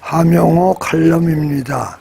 하명호 칼럼입니다.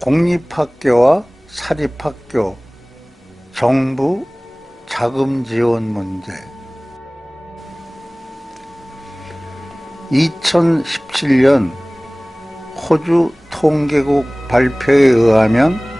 공립학교와 사립학교 정부 자금 지원 문제 2017년 호주 통계국 발표에 의하면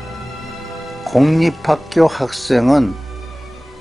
공립학교 학생은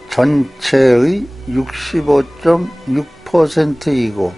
전체의 65.6%이고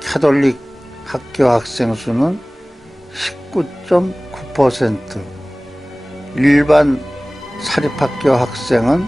캐톨릭 학교 학생 수는 19.9%, 일반 사립학교 학생은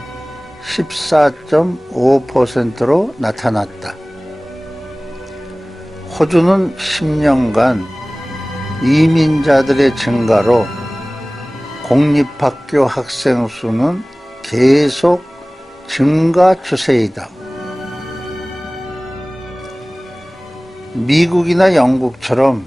14.5%로 나타났다. 호주는 10년간 이민자들의 증가로 공립학교 학생 수는 계속 증가 추세이다. 미국이나 영국처럼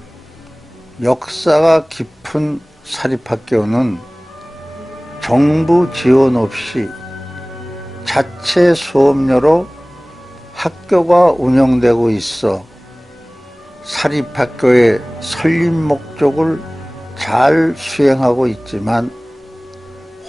역사가 깊은 사립학교는 정부 지원 없이 자체 수업료로 학교가 운영되고 있어 사립학교의 설립 목적을 잘 수행하고 있지만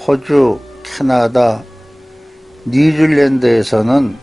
호주, 캐나다, 뉴질랜드에서는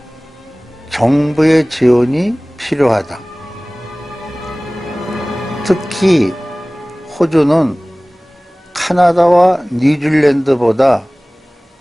정부의 지원이 필요하다. 특히 호주는 카나다와 뉴질랜드보다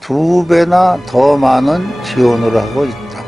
두 배나 더 많은 지원을 하고 있다.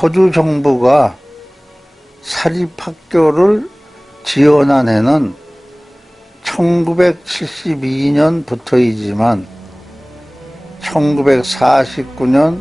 호주 정부가 사립학교를 지원한 해는 1972년부터이지만 1949년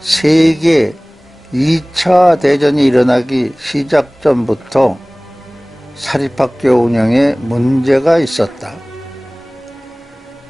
세계 2차 대전이 일어나기 시작 전부터 사립학교 운영에 문제가 있었다.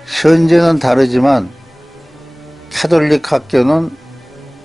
현재는 다르지만 캐톨릭 학교는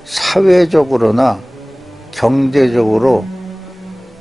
사회적으로나 경제적으로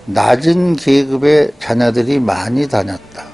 낮은 계급의 자녀들이 많이 다녔다.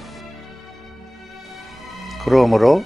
그러므로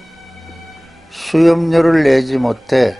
수업료를 내지 못해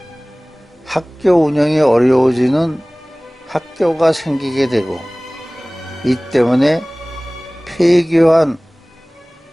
학교 운영이 어려워지는 학교가 생기게 되고 이 때문에 폐교한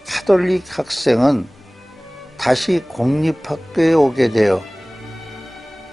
카톨릭 학생은 다시 공립학교에 오게 되어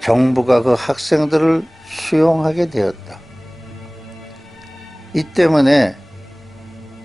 정부가 그 학생들을 수용하게 되었다. 이 때문에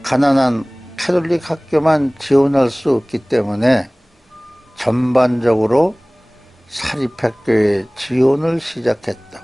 가난한 카톨릭 학교만 지원할 수 없기 때문에 전반적으로 사립학교에 지원을 시작했다.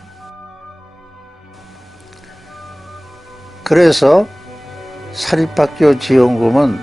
그래서 사립학교 지원금은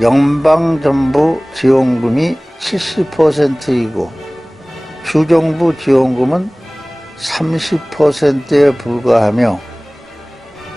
연방정부 지원금이 70%이고 주정부 지원금은 30%에 불과하며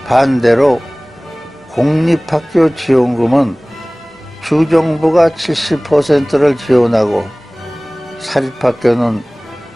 반대로 공립학교 지원금은 주정부가 70%를 지원하고 사립학교는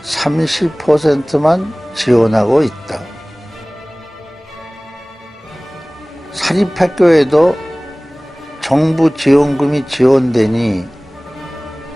30%만 지원하고 있다. 사립학교에도 정부 지원금이 지원되니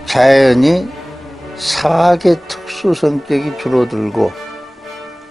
자연히 사학의 특수 성격이 줄어들고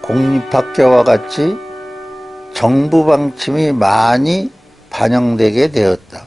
공립학교와 같이 정부 방침이 많이 반영되게 되었다.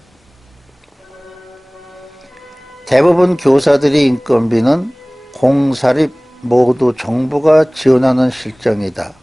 대부분 교사들의 인건비는 공사립 모두 정부가 지원하는 실정이다.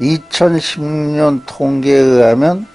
2016년 통계에 의하면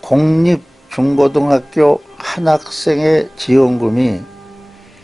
공립 중고등학교 한 학생의 지원금이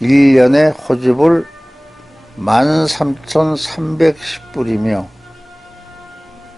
1년에 호집을 13,310불이며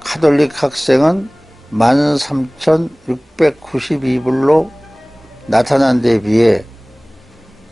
카톨릭 학생은 13,692불로 나타난 데 비해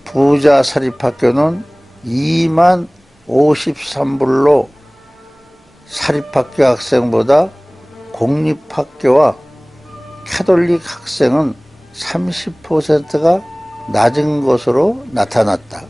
부자 사립학교는 2만 53불로 사립학교 학생보다 공립학교와 캐톨릭 학생은 30%가 낮은 것으로 나타났다.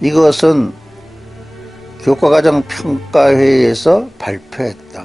이것은 교과과정 평가회에서 발표했다.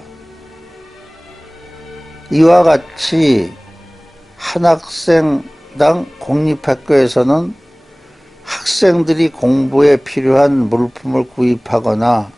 이와 같이 한 학생당 공립학교에서는 학생들이 공부에 필요한 물품을 구입하거나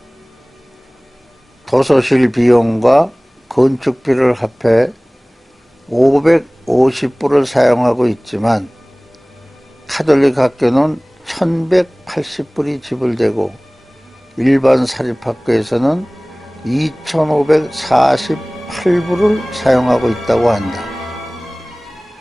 도서실 비용과 건축비를 합해 550불을 사용하고 있지만 카톨릭 학교는 1180불이 지불되고 일반 사립학교에서는 2548불을 사용하고 있다고 한다.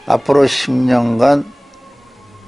앞으로 10년간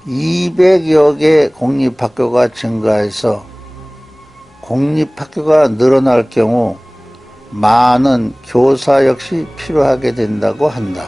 200여 개 공립학교가 증가해서 공립학교가 늘어날 경우 많은 교사 역시 필요하게 된다고 한다.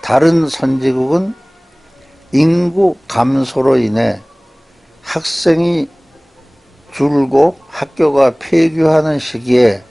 다른 선진국은 인구 감소로 인해 학생이 줄고 학교가 폐교하는 시기에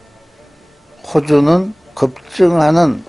호주는 급증하는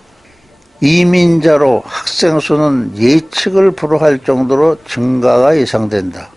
이민자로 학생 수는 예측을 불허할 정도로 증가가 예상된다.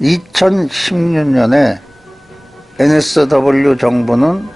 2016년에 NSW 정부는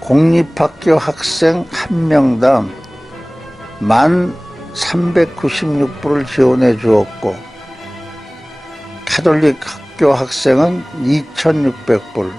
공립학교 학생 한 명당 만 396불을 지원해 주었고 카톨릭 학교 학생은 2,600불,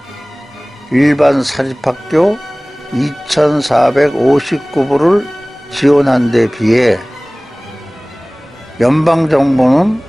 일반 사립학교 2,459불을 지원한 데 비해 연방정부는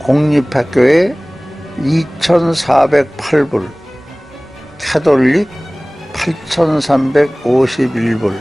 공립학교에 2,408불, 캐톨릭 8,351불,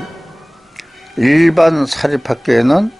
일반 사립학교에는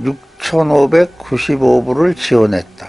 6,595불을 지원했다.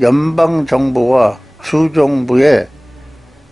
연방정부와 주정부의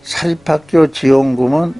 사립학교 지원금은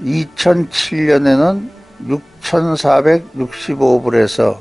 2007년에는 6,465불에서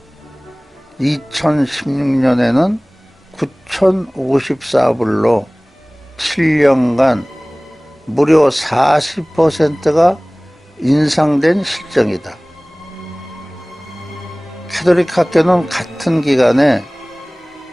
2016년에는 9,054불로 7년간 무려 40%가 인상된 실정이다. 카톨릭 학교는 같은 기간에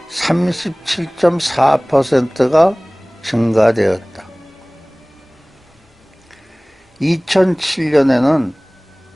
37.4%가 증가되었다. 2007년에는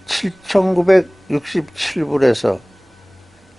7,967불에서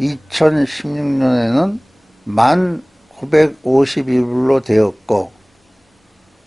2016년에는 1,952불로 되었고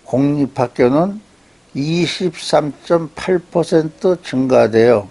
공립학교는 23.8% 증가되어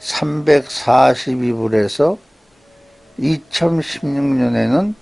1,342불에서 2016년에는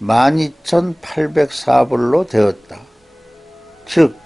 12,804불로 되었다. 즉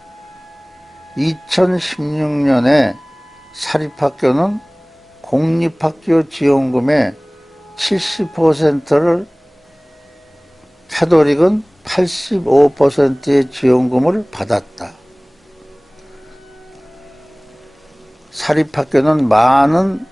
2016년에 사립학교는 공립학교 지원금의 70%를 카톨릭은 85%의 지원금을 받았다. 사립학교는 많은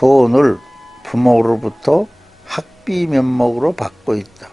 돈을 부모로부터 학비 면목으로 받고 있다.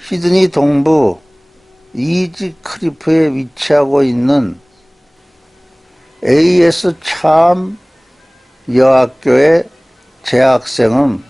시드니 동부 이지 크리프에 위치하고 있는 AS 참 여학교의 재학생은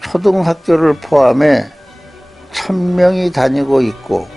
초등학교를 포함해 천명이 다니고 있고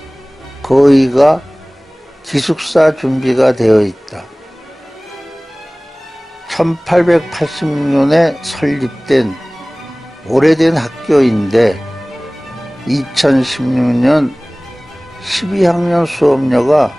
거의가 기숙사 준비가 되어 있다. 1886년에 설립된 오래된 학교인데 2016년 12학년 수업료가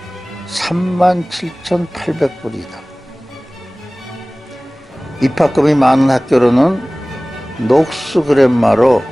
37,800불이다. 입학금이 많은 학교로는 녹스 그랜마로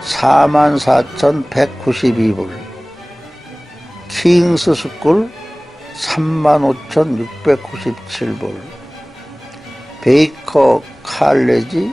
44,192불, 킹스 스쿨 35,697불, 베이커 칼레지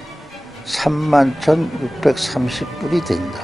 31,630불이 된다.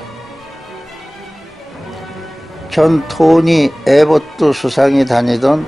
전 토니 에버트 수상이 다니던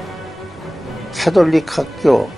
캐톨릭 학교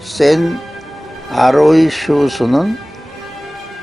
센 아로이슈스는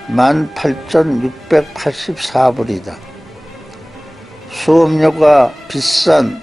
18,684불이다. 수업료가 비싼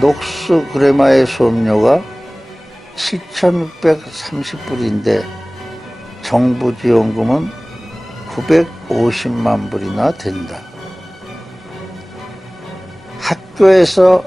녹스 그레마의 수업료가 7,630불인데 정부 지원금은 950만 불이나 된다. 학교에서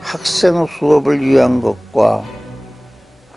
학생 수업을 위한 것과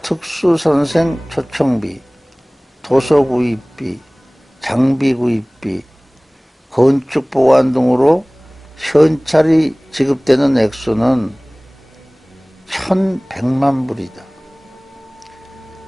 특수선생 초청비, 도서 구입비, 장비 구입비, 건축 보완 등으로 현찰이 지급되는 액수는 1100만 불이다.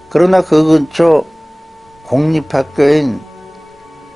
그러나 그 근처 공립학교인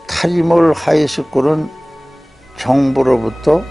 타리몰 하이스쿨은 정부로부터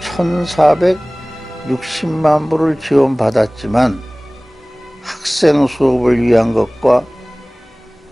1460만 불을 지원받았지만 학생 수업을 위한 것과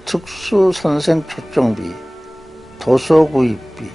특수 선생 초청비, 도서 구입비,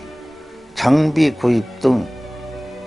장비 구입 등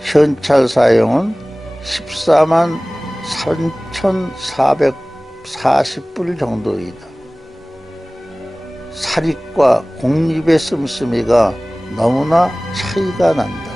현찰 사용은 14만 3,440불 정도이다. 사립과 공립의 씀씀이가 너무나 차이가 난다.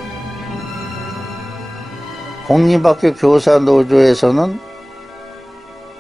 공립학교 교사 노조에서는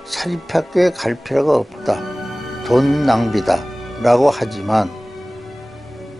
사립학교에 갈 필요가 없다. 돈 낭비다. 라고 하지만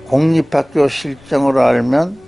공립학교 실정으로 알면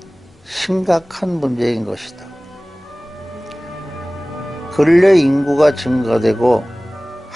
심각한 문제인 것이다. 근래 인구가 증가되고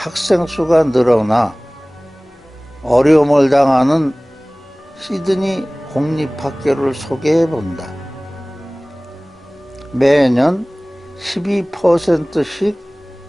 학생 수가 늘어나 어려움을 당하는 시드니 공립학교를 소개해 본다. 매년 12%씩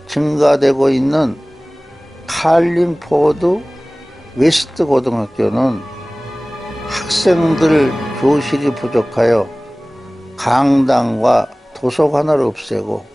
증가되고 있는 칼링포드 웨스트 고등학교는 학생들 교실이 부족하여 강당과 도서관을 없애고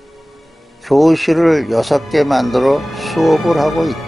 교실을 여섯 개 만들어 수업을 하고 있다.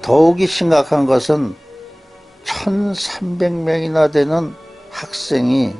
더욱이 심각한 것은 1300명이나 되는 학생이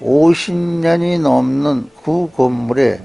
50년이 넘는 그 건물에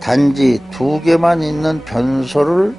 단지 두 개만 있는 변소를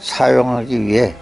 사용하기 위해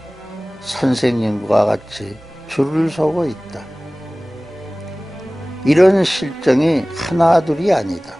선생님과 같이 줄을 서고 있다. 이런 실정이 하나둘이 아니다.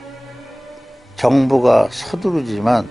정부가 서두르지만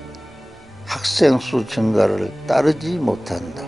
학생 수 증가를 따르지 못한다.